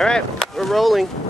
All right, we're rolling.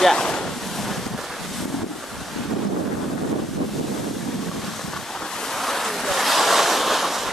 Yeah.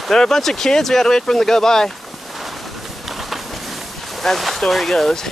There are a bunch of kids. We had to wait for them to go by. As the story goes.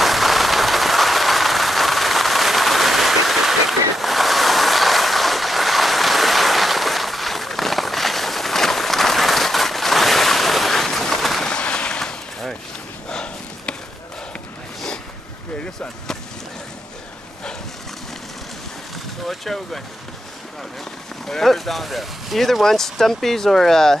So what chair we going? Down there. Whatever's down there. Either one, Stumpy's or uh,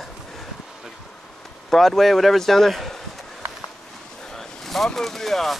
Broadway, whatever's down there. Probably uh.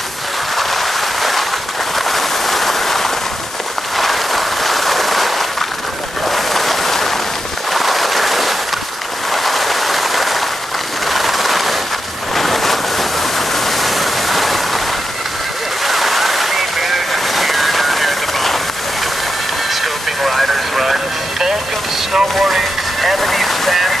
snowboarding, ebony fence,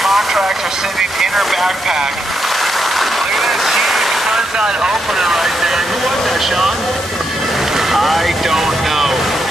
contractor in her backpack. Look at this huge sunset opener right there. Who was that, Sean? I don't know.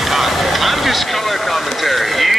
Uh, I'm just color commentary.